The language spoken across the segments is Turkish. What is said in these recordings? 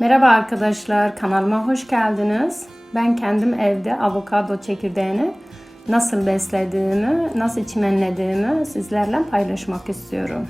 Merhaba arkadaşlar, kanalıma hoş geldiniz. Ben kendim evde avokado çekirdeğini nasıl beslediğimi, nasıl çimenlediğimi sizlerle paylaşmak istiyorum.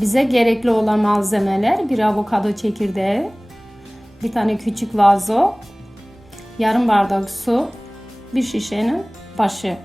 Bize gerekli olan malzemeler bir avokado çekirdeği, bir tane küçük vazo, yarım bardak su, bir şişenin başı.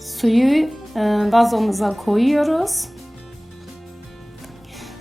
Suyu e, vazomuza koyuyoruz.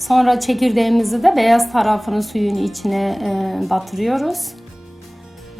Sonra çekirdeğimizi de beyaz tarafını suyun içine e, batırıyoruz.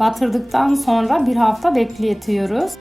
Batırdıktan sonra bir hafta bekletiyoruz.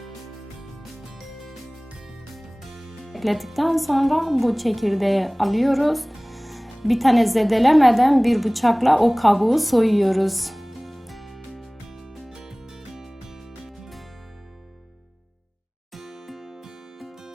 Beklettikten sonra bu çekirdeği alıyoruz. Bir tane zedelemeden bir bıçakla o kabuğu soyuyoruz.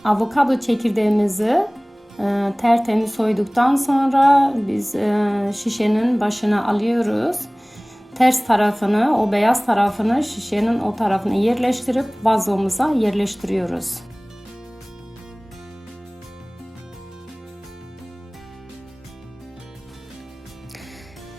Avokado çekirdeğimizi e, tertemiz soyduktan sonra biz e, şişenin başına alıyoruz. Ters tarafını, o beyaz tarafını şişenin o tarafına yerleştirip vazomuza yerleştiriyoruz.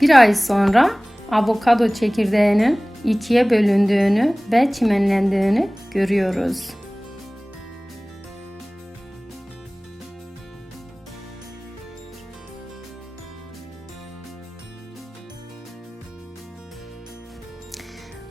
Bir ay sonra avokado çekirdeğinin ikiye bölündüğünü ve çimenlendiğini görüyoruz.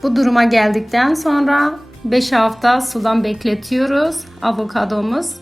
Bu duruma geldikten sonra 5 hafta sudan bekletiyoruz. Avokadomuz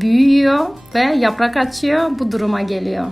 büyüyor ve yaprak açıyor. Bu duruma geliyor.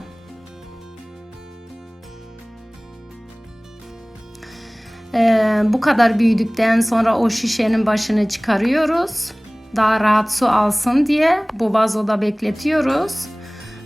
Ee, bu kadar büyüdükten sonra o şişenin başını çıkarıyoruz. Daha rahat su alsın diye bu vazoda bekletiyoruz.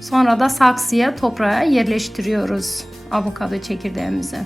Sonra da saksıya toprağa yerleştiriyoruz avokado çekirdeğimizi.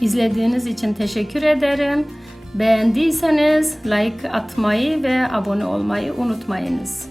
İzlediğiniz için teşekkür ederim. Beğendiyseniz like atmayı ve abone olmayı unutmayınız.